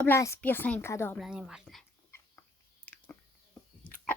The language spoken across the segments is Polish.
Dobra, jest piosenka, dobra, nieważne.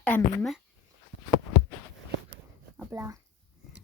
M. Dobra.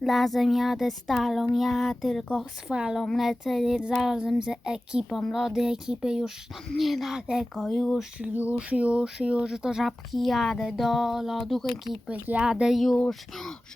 Razem jadę stalą, ja tylko z falą lecę razem z ekipą. Lody ekipy już niedaleko, już, już, już, już do żabki jadę, do lodów ekipy jadę już,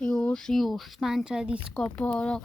już, już, już, tańczę disco polo,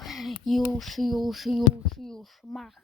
już, już, już, już, mach,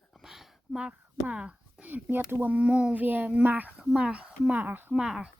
mach, mach. Ja tu mówię mach, mach, mach, mach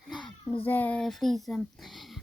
ze frizem,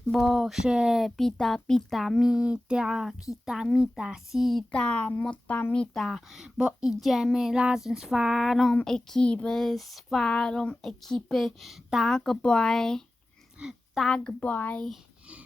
bo się pita, pita, mita, kita, mita, sita, mota, mita, bo idziemy razem z falą ekipy, z falą ekipy, tak boy, tak boy.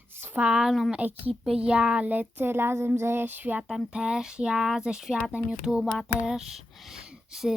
Z falą ekipy ja lecę razem ze światem też, ja ze światem YouTube'a też.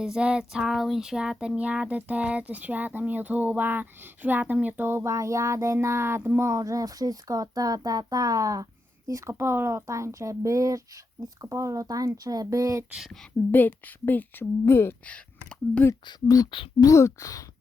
Ze całym światem jadę też, światem YouTube'a, światem YouTube'a jadę nad morze, wszystko ta ta ta. Disco polo tańczę bitch, disco polo tańczę bitch, bitch, bitch, bitch, bitch, bitch, bitch,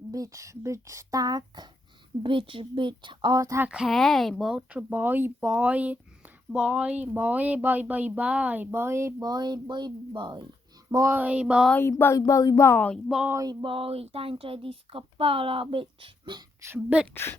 bitch, bitch, tak, bitch, bitch, o tak, hej, bocz, boy, boy, boy, boy, boy, boy, boy, boy, boy, boy, boy. Boy, Boj, boj, boj, boj, boj, boj, boj, tańczę disco polo, bycz, bycz, bycz,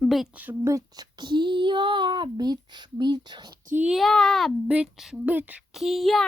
bycz, bycz, kija, bycz, bycz, kija, bycz, bycz, kija,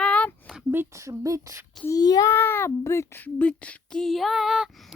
bycz, bycz, kija, bycz, bycz, kija,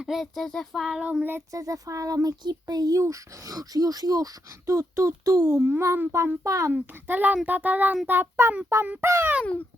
lecę ze falą, lecę ze falą, ekipy już, już, już, już, tu, tu, tu, mam, pam, pam, talanta, talanta, pam, pam, pam.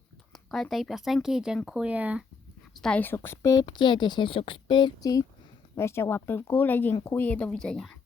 Tej piosenki, dziękuję. Zostaje subskrypcję, 10 subskrypcji, weźcie łapy w górę, dziękuję, do widzenia.